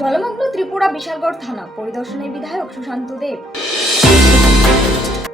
জলমগ্ন ত্রিপুরা বিশালগড় থানা পরিদর্শনে বিধায়ক সুশান্ত দেব।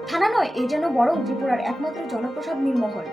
থানা নয় এই যেন বরং ত্রিপুরার একমাত্র জলপ্রসাদ নির্মহল।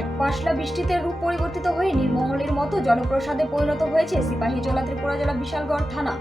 এক পাশলা বৃষ্টিতে রূপ পরিবর্তিত হয়ে নির্মহলের মতো জলপ্রসাদে পরিণত হয়েছে সিপাহী সিপাহীজলা ত্রিপুরা জেলা বিশালগড় থানা।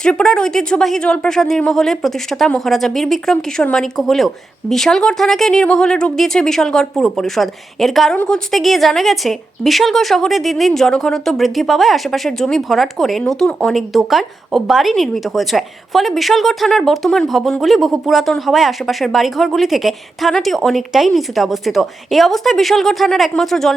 ত্রিপুরার ঐতিহ্যবাহী জলপ্রসাদ নির্মহলের প্রতিষ্ঠাতা মহারাজা বীর বিক্রম কিশোর মানিক্য হলেও বিশালগড় থানাকে নির্মহলের রূপ দিয়েছে বিশালগড় পুর পরিষদ। এর কারণ খুঁজতে গিয়ে জানা গেছে বিশালগড় শহরে দিন দিন জনঘনত্ব বৃদ্ধি পাওয়ায় আশেপাশের জমি ভরাট করে নতুন অনেক দোকান ও বাড়ি নির্মিত হয়েছে। ফলে বিশালগড় থানার বর্তমান ভবনগুলি বহু পুরাতন হওয়ায় আশেপাশের বাড়িঘরগুলি থেকে থানাটি অনেকটাই নিচুতে অবস্থিত। এই অবস্থায় বিশালগড় থানার একমাত্র জল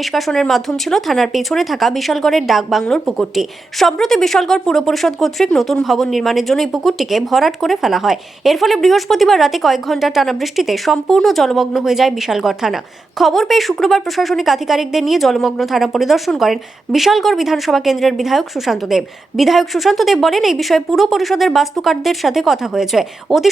নিষ্কাশনের মাধ্যম ছিল থানার পেছনে থাকা বিশালগড়ের ডাক বাংলোর পুকুরটি। সম্প্রতি বিশালগড় পুর পরিষদ কর্তৃক নতুন ভবন নির্মাণের জন্য এই পুকুরটিকে ভরাট করে ফেলা হয়। এর ফলে বৃহস্পতিবার রাতে কয়েক ঘণ্টার টানা বৃষ্টিতে সম্পূর্ণ জলমগ্ন হয়ে যায় বিশালগড় থানা। খবর পেয়ে শুক্রবার প্রশাসনিক আধিকারিকদের নিয়ে জলমগ্ন থানা পরিদর্শন করেন বিশালগড় বিধানসভা কেন্দ্রের বিধায়ক সুশান্ত দেব। বিধায়ক সুশান্ত দেব বলেন, এই বিষয়ে পুর পরিষদের বাস্তুকারদের সাথে কথা হয়েছে। অতি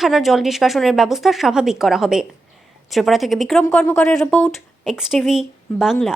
থানার জল নিষ্কাশনের ব্যবস্থা স্বাভাবিক করা হবে। ত্রিপুরা থেকে বিক্রম কর্মকারের রিপোর্ট এক্স টিভি বাংলা।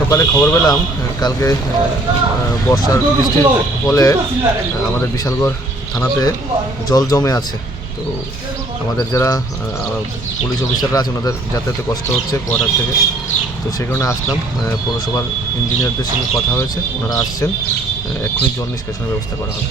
সকালে খবর পেলাম, কালকে বর্ষার বৃষ্টির ফলে আমাদের বিশালগড় থানাতে জল জমে আছে। আমাদের যারা পুলিশ অফিসাররা আছে, ওনাদের যাতায়াতে কষ্ট হচ্ছে কোয়ার্টার থেকে। তো সেই কারণে আসলাম পৌরসভার ইঞ্জিনিয়ারদের সঙ্গে কথা হয়েছে, ওনারা আসছেন এক্ষুনি জল নিষ্কাশনের ব্যবস্থা করা হবে।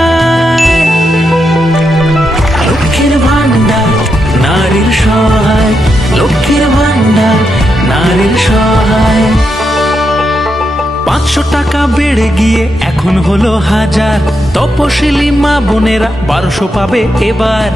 পাঁচশো টাকা বেড়ে গিয়ে এখন হলো হাজার। তপশিলি মা বোনেরা বারোশো পাবে এবার।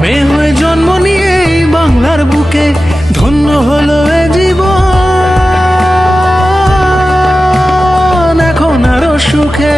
মেয়ে হয়ে জন্ম নিয়ে এই বাংলার বুকে ধন্য হলো এ জীবন। এখন আরও সুখে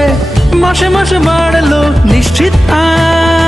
মাসে মাসে বাড়লো নিশ্চিত আয়।